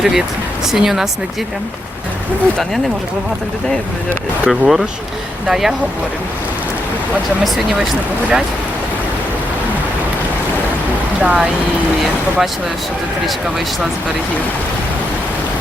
Привіт. Сьогодні у нас неділя. Ну, Бутан, я не можу, багато людей. Ти говориш? Да, я говорю. Отже, ми сьогодні вийшли погуляти. Да, і побачили, що тут річка вийшла з берегів.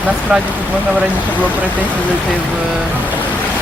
Насправді тут можна раніше було пройти і зайти в е,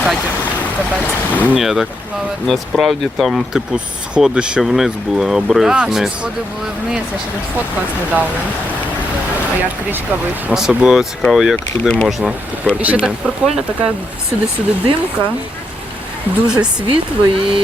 катер. Кататися. Ні, так Плавати. насправді там, типу, сходи ще вниз були, обрив Так, ще вниз. сходи були вниз, я ще тут фоткалась недавно. Як річка вийшла. Особливо цікаво, як туди можна тепер І ще так підняти. прикольно, така сюди-сюди димка, дуже світло і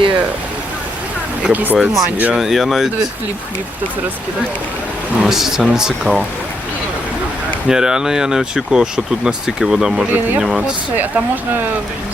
якийсь Капець. туманчик. Я, я навіть Диви, хліб, хліб хто це розкидає. Ось це не цікаво. Ні, реально я не очікував, що тут настільки вода може Блін, я підніматися. хочу, а там можна,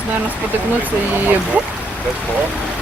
мабуть, спотикнутися і бух.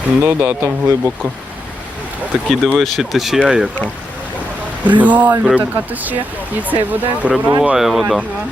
Ну так, да, там глибоко. Такий дивиш, ще течія яка. Реально при- така, то ще і цей вода. як оранжева, вода. оранжева.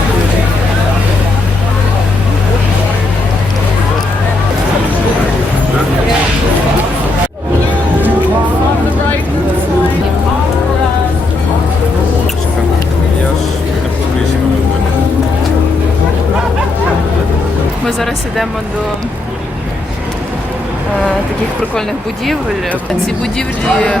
Таких прикольних будівель. Ці будівлі е,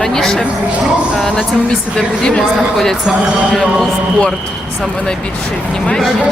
раніше е, на цьому місці, де будівлі знаходяться, е, був порт, саме найбільший в Німеччині.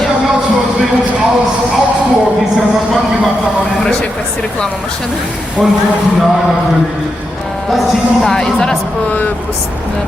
Коротше, якась реклама машини. Team Так, і зараз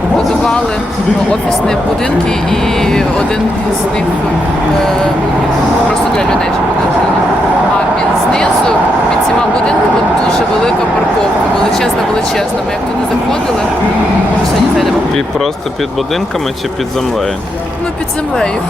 побудували ну, офісні будинки, і один з них е, просто для людей. А під знизу цими будинками дуже велика парковка, величезна, величезна. Ми як туди заходили, може сьогодні зайдемо. Під, просто під будинками чи під землею? Ну, під землею.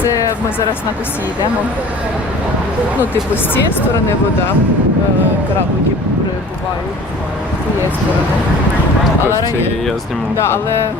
Це ми зараз на косі йдемо. Ну, типу, з цієї сторони вода, е, кораблики прибувають з цієї сторони. Але Ось рані- я зніму. Да, але,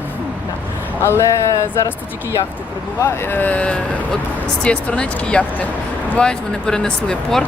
да. але зараз тут тільки яхти прибувають. Е, от з цієї сторони тільки яхти бувають, вони перенесли порт,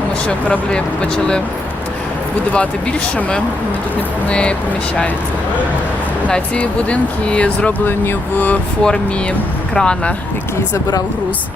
тому що кораблі почали будувати більшими, вони тут не, не поміщаються. Да, ці будинки зроблені в формі крана, який забирав груз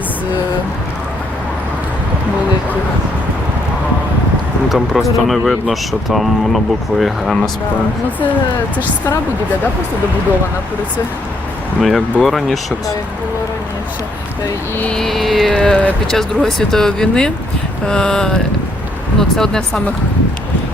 із е, великих. Ну там просто не видно, що там воно буквою Г на спині. Ну це, це ж стара будівля, да, просто добудована перед це. Ну як було раніше, Так, це як було раніше. І е, під час Другої світової війни е, ну, це одне з самих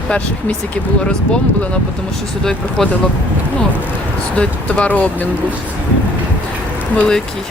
перших місць, яке було розбомблено, тому що сюди приходило, ну, сюди товарообмін був великий.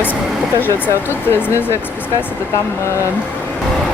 Ось покажи оце. Отут е, знизу, як спускаєшся, то там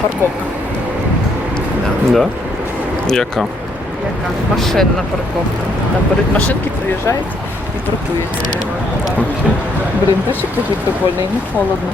парковка. да? Да? Яка? Яка машинна парковка. Там беруть машинки, приїжджають і паркуються. Блін, теж прикольно, і не холодно.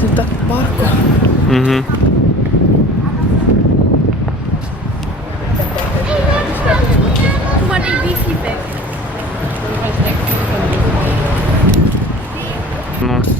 Це так парку. Угу.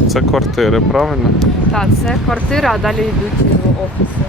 Це квартири, правильно? Так, це квартира, а далі йдуть офіси.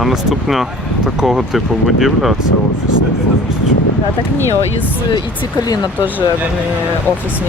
А наступна такого типу будівля це офісна повністю. А так ні, із, і ці коліна теж вони офісні.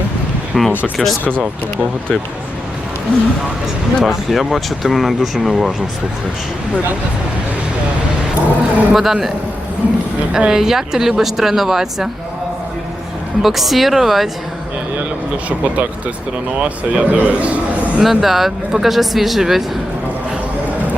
Ну, так я ж сказав, такого типу. Ну, Так, я бачу, ти мене дуже неуважно слухаєш. Богдан, е, як ти любиш тренуватися? Боксірувати? Я, я люблю, щоб отак хтось тренувався, я дивись. Ну так, да, покажи свій живіт.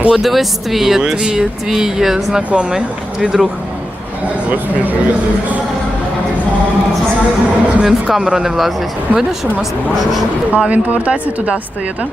О, дивись твій, Дивись. твій, твій е, знайомий, твій друг. Ось мій живіт дивись. Він в камеру не влазить. Видно, що мост? А, він повертається і туди стає, так?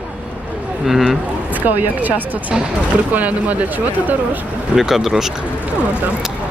Угу. Цікаво, як часто це. Прикольно, я думаю, для чого та дорожка? Яка дорожка? Ну, там.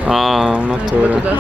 А, в натурі. Туди.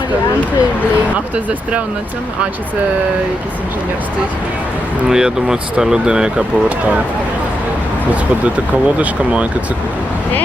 А хтось застряв на цьому? А, чи це якийсь інженер стоїть? Ну я думаю, це та людина, яка повертає. Господи, така лодочка маленька, це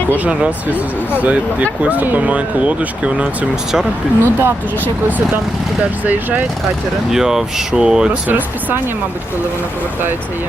Кожен раз із за якоїсь такої маленької лодочки вони оці мостяри під. Ну так, дуже ж якось там туди ж заїжджають катери. Я в шоці. Просто розписання, мабуть, коли воно повертається, є.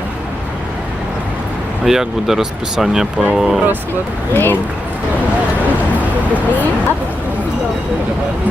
А як буде розписання по Розклад. Добре.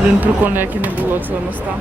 Блін, прикольно, як і не було цього моста.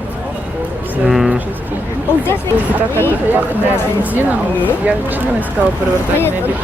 Все. І так а тут пахне бензином. Я чому не стала перевертати на бік?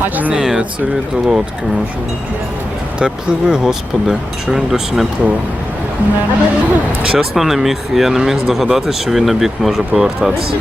А чи Ні, це від лодки може бути. Та пливи, господи. Чого він досі не пливе? Чесно, не міг, я не міг здогадати, що він на бік може повертатися.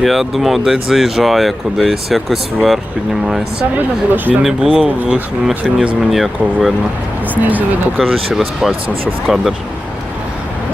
Я думав, десь заїжджає кудись, якось вверх піднімається. Там видно було, що І не було механізму ніякого видно. Знизу видно. Покажи ще раз пальцем, що в кадр.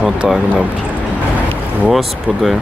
Отак, добре. Господи,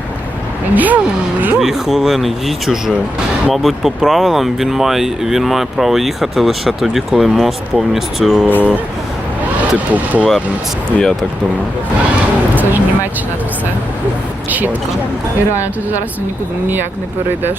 дві хвилини, їдь уже. Мабуть, по правилам він має, він має право їхати лише тоді, коли мост повністю типу повернеться. Я так думаю. Це ж Німеччина, тут все чітко. І реально, тут зараз нікуди ніяк не перейдеш.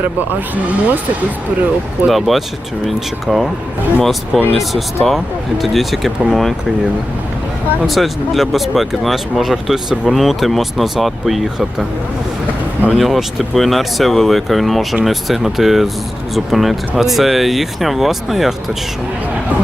Треба аж мост якось переобходити. Да, бачить, він чекав. Мост повністю став і тоді тільки помаленьку їде. Ну це для безпеки, знаєш, може хтось рванути, мост назад поїхати. А в нього ж типу інерція велика, він може не встигнути зупинити. А це їхня власна яхта чи що?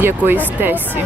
Якоїсь тесі.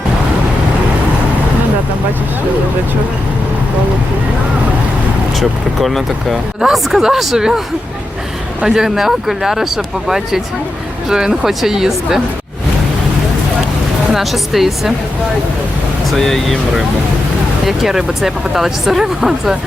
Ну да, там бачиш лежачок. Що прикольна така. Да, сказав, що він одягне окуляри, щоб побачить, що він хоче їсти. Наша Стейсі. Це я їм рибу. Які риби? Це я попитала, чи це риба, це е,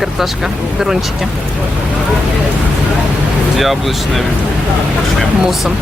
картошка, дерунчики З яблучним. мусом.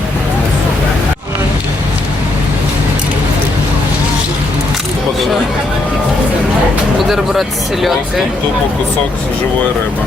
Бутерброд з сельодкою. Тупо кусок живої риби.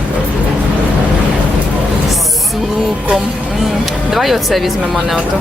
З луком. М. Давай оце візьмемо, не ото.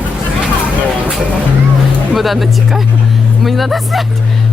Вода не тікає. Мені треба зняти.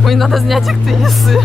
Мені треба зняти, як ти їси.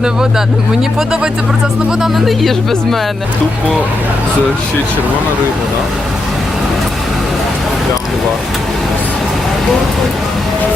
Не вода. Мені подобається процес, але вода не їж без мене. Тупо це ще червона риба, так? Прям два.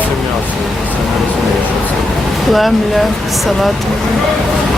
Це м'ясо, це не розумію, що це. Племля, салат.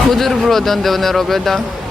Бутерброди, он де вони роблять, так. Да.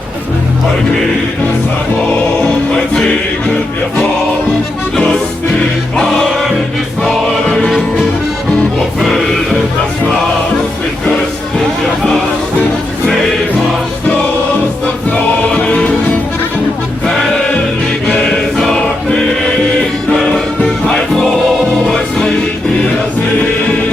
Bonnie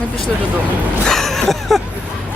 Ми пішли додому.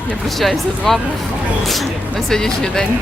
Я прощаюся з вами на сьогоднішній день.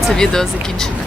Це відео закінчене.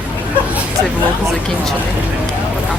Цей влог закінчений. Пока.